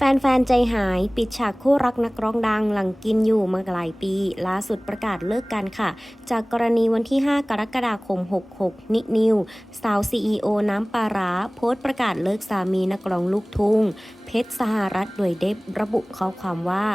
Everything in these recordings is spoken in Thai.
แฟนๆ ใจหายปิดฉากคู่รักนักร้องดังหลังกินอยู่มาหลายปี ล่าสุดประกาศเลิกกันค่ะ จากกรณีวันที่ 5 กรกฎาคม 66 นินิว สาว CEO น้ำปลาราโพสต์ประกาศเลิกสามีนักร้องลูกทุ่ง เพชรสหรัฐโดยเดฟระบุข้อความว่า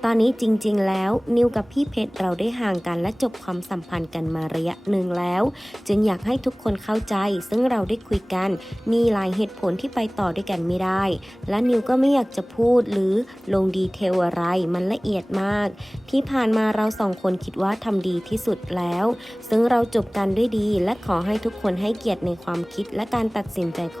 ตอนนี้จริงๆ แล้ว นิวกับพี่เพชรเราได้ห่างกันและจบความสัมพันธ์กันมาระยะหนึ่งแล้ว จึงอยากให้ทุกคนเข้าใจ ซึ่งเราได้คุยกันมีหลายเหตุผลที่ไปต่อด้วยกันไม่ได้ และนิวก็ไม่อยากจะพูพูดหรือลงดีเทลอะไรมันละเอียดมาก ที่ผ่านมาเราสองคนคิดว่าทำดีที่สุดแล้ว ซึ่งเราจบกันด้วยดีและขอให้ทุกคนให้เกียรติในความคิดและการตัดสินใจข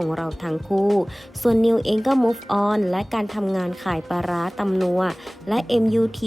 องเราทั้งคู่ ส่วนนิวเองก็ move on และการทำงานขายปลาร้าตำนัว และ MUT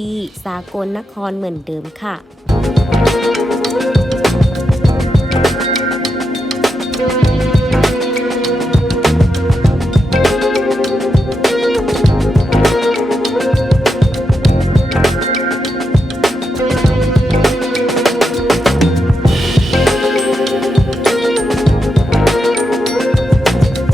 สากลนครเหมือนเดิมค่ะ Thank you.